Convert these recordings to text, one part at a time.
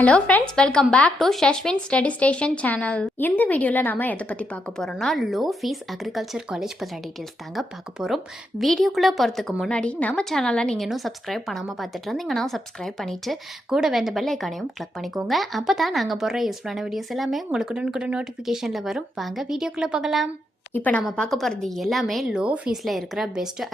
Hello friends welcome back to Shashwin study station channel இந்த வீடியோவில் நாம் எதை பற்றி பார்க்க போகிறோம்னா லோ ஃபீஸ் அக்ரிகல்ச்சர் காலேஜ் பற்றின டீட்டெயில்ஸ் தாங்க பார்க்க போகிறோம் வீடியோக்குள்ளே போகிறதுக்கு முன்னாடி நம்ம சேனலில் நீங்கள் இன்னும் சப்ஸ்கிரைப் பண்ணாமல் பார்த்துட்டு இருந்தீங்கன்னா சப்ஸ்கிரைப் பண்ணிவிட்டு கூட இந்த பெல் ஐக்கானையும் கிளிக் பண்ணிக்கோங்க. அப்போ தான் நாங்கள் போடுற யூஸ்ஃபுல்லான வீடியோஸ் எல்லாமே உங்களுக்கு உடனுக்குடன் நோட்டிஃபிகேஷனில் வரும். வாங்க வீடியோக்குள்ளே போகலாம். இப்போ நம்ம பார்க்க போகிறது எல்லாமே லோ ஃபீஸில் இருக்கிற பெஸ்ட்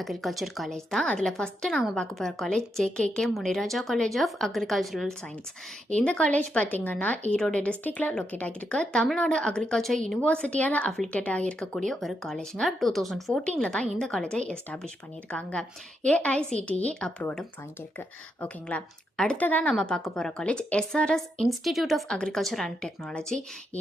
அக்ரிகல்ச்சர் காலேஜ் தான். அதில் ஃபஸ்ட்டு நம்ம பார்க்க போகிற college JKK Muniraja college of agricultural science இந்த காலேஜ் பார்த்தீங்கன்னா ஈரோடு டிஸ்ட்ரிக்டில் லொக்கேட் ஆகியிருக்கு. தமிழ்நாடு அக்ரிகல்ச்சர் யூனிவர்சிட்டியால் அஃபிலிட்டேட் ஆகியிருக்கக்கூடிய ஒரு காலேஜுங்க டூ தௌசண்ட் ஃபோர்டீனில் தான் இந்த காலேஜை எஸ்டாப்ளிஷ் பண்ணியிருக்காங்க. ஏஐசிடிஇ அப்ரூவடும் வாங்கியிருக்கு. ஓகேங்களா அடுத்ததாக நம்ம பார்க்க போகிற college SRS institute of agriculture and technology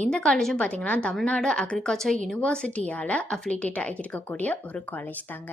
இந்த காலேஜும் பார்த்தீங்கன்னா தமிழ்நாடு அக்ரிகல்ச்சர் யூனிவர்சிட்டியால் அஃபிலிட்டேட் ஆகியிருக்கக்கூடிய ஒரு காலேஜ் தாங்க.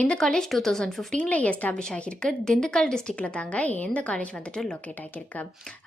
இந்த காலேஜ் டூ தௌசண்ட் ஃபிஃப்டீனில் எஸ்டாப்ளிஷ் ஆகியிருக்கு. திண்டுக்கல் டிஸ்ட்ரிக்டில் தாங்க இந்த காலேஜ் வந்துட்டு லொக்கேட் ஆகியிருக்கு.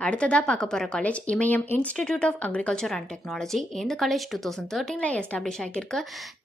அடுத்ததாக பார்க்க போகிற college Imayam institute of agriculture and technology இந்த காலேஜ் டூ தௌசண்ட் தேர்ட்டீனில் எஸ்டாப்ளிஷ் ஆகியிருக்கு.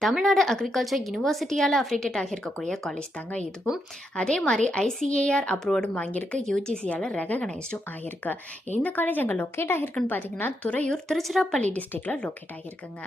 தமிழ்நாடு அக்ரிகல்ச்சர் யூனிவர்சிட்டியால் அஃபிலேட்டட் ஆகியிருக்கக்கூடிய காலேஜ் தாங்க இதுவும். அதே மாதிரி ஐசிஏஆர் அப்ரூவடும் வாங்கியிருக்கு. யூஜிசியால் ரெகனைஸ்டும் ஆகியிருக்கு. இந்த காலேஜ் அங்கே லொக்கேட் ஆகியிருக்குன்னு பார்த்தீங்கன்னா துறையூர் திருச்சிராப்பள்ளி டிஸ்ட்ரிக்டில் லொக்கேட் ஆகியிருக்குங்க.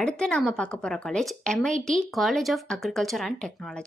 அடுத்து நாம் பார்க்க போகிற college MIT college of agriculture and technology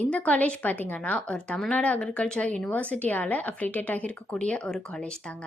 இந்த காலேஜ் பார்த்தீங்கன்னா ஒரு தமிழ்நாடு அக்ரிகல்ச்சர் யூனிவர்சிட்டியால் அஃபிலிட்டேட் ஆகியிருக்கக்கூடிய ஒரு காலேஜ் தாங்க.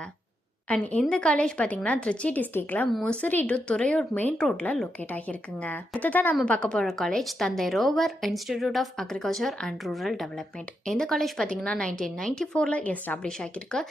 அண்ட் இந்த காலேஜ் பார்த்தீங்கன்னா திருச்சி டிஸ்ட்ரிக்டில் முசிறி டு துறையூர் மெயின் ரோட்டில் லொக்கேட் ஆகியிருக்குங்க. அடுத்ததான் நம்ம பார்க்க போகிற college Thanthai Roever institute of agriculture and rural development இந்த காலேஜ் பார்த்தீங்கன்னா நைன்டீன் நைன்டி ஃபோரில் எஸ்டாப்ளிஷ் ஆகியிருக்கு.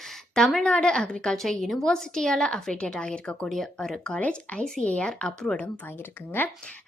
தமிழ்நாடு அக்ரிகல்ச்சர் யூனிவர்சிட்டியால் அஃபிலிட்டேட் ஆகியிருக்கக்கூடிய ஒரு காலேஜ் ஐசிஏஆர் அப்ரூவடும் வாங்கியிருக்குங்க.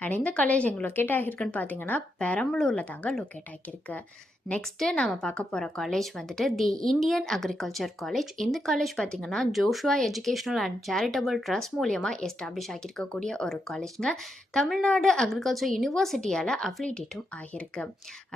அண்ட் இந்த காலேஜ் எங்கே லொக்கேட் ஆகியிருக்குன்னு பார்த்தீங்கன்னா பெரம்பலூரில் தாங்க லொக்கேட் ஆகியிருக்கு. நெக்ஸ்ட்டு நம்ம பார்க்க போகிற காலேஜ் வந்துட்டு தி இந்தியன் அக்ரிகல்ச்சர் காலேஜ் இந்த காலேஜ் பார்த்திங்கன்னா Joshua educational and charitable trust மூலியமாக எஸ்டாப்ளிஷ் ஆகியிருக்கக்கூடிய ஒரு காலேஜ்ங்க தமிழ்நாடு அக்ரிகல்ச்சர் யூனிவர்சிட்டியால் அஃபிலிட்டேட்டும் ஆகியிருக்கு.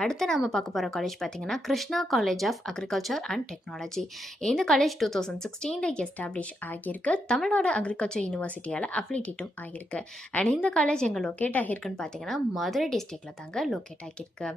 அடுத்து நம்ம பார்க்க போகிற காலேஜ் பார்த்திங்கன்னா Krishna college of agriculture and technology இந்த காலேஜ் டூ தௌசண்ட் சிக்ஸ்டீனில் எஸ்டாப்ளிஷ் ஆகியிருக்கு. தமிழ்நாடு அக்ரிகல்ச்சர் யூனிவர்சிட்டியால் அஃபிலிட்டேட்டும் ஆகியிருக்கு. அண்ட் இந்த காலேஜ் எங்கே லொக்கேட் ஆகியிருக்குன்னு பார்த்தீங்கன்னா மதுரை டிஸ்ட்ரிக்டில் தாங்க லொக்கேட் ஆகியிருக்கு.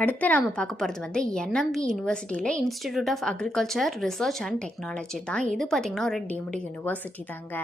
அடுத்து நாம் பார்க்க போகிறது வந்து என்எம்பி யூனிவர்சிட்டியில் institute of agriculture research and technology தான். இது பார்த்திங்கன்னா ஒரு டீம்டு யூனிவர்சிட்டி தாங்க.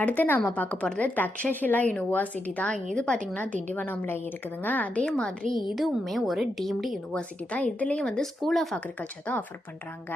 அடுத்து நாம் பார்க்க போகிறது தக்ஷஷிலா யூனிவர்சிட்டி தான். இது பார்த்திங்கன்னா திண்டிவனமில் இருக்குதுங்க. அதே மாதிரி இதுவுமே ஒரு டீம்டு யூனிவர்சிட்டி தான். இதுலேயும் வந்து ஸ்கூல் ஆஃப் அக்ரிகல்ச்சர் தான் ஆஃபர் பண்ணுறாங்க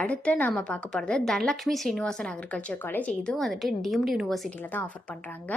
அடுத்து நாம் பார்க்க போகிறது தனலக்ஷ்மி ஸ்ரீனிவாசன் அக்ரிகல்ச்சர் காலேஜ் இதுவும் வந்துட்டு டீம்டு யூனிவர்சிட்டியில் தான் ஆஃபர் பண்ணுறாங்க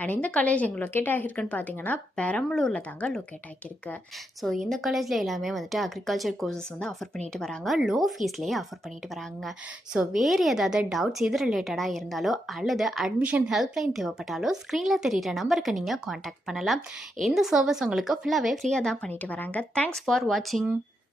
அண்ட் இந்த காலேஜ் எங்கே லொக்கேட் ஆகியிருக்குன்னு பார்த்தீங்கன்னா பெரம்பலூரில் தாங்க லொக்கேட் ஆகியிருக்கு. ஸோ இந்த காலேஜில் எல்லாமே வந்துட்டு அக்ரிகல்ச்சர் கோர்சஸ் வந்து ஆஃபர் பண்ணிட்டு வராங்க. லோ ஃபீஸ்லேயே ஆஃபர் பண்ணிட்டு வராங்க. ஸோ வேறு ஏதாவது டவுட்ஸ் இது ரிலேட்டடாக இருந்தாலோ அல்லது அட்மிஷன் ஹெல்ப்லைன் தேவைப்பட்டாலோ ஸ்க்ரீனில் தெரியிற நம்பருக்கு நீங்கள் காண்டாக்ட் பண்ணலாம். இந்த சர்வீஸ் உங்களுக்கு ஃபுல்லாகவே ஃப்ரீயாக தான் பண்ணிட்டு வராங்க. தேங்க்ஸ் ஃபார் வாட்சிங்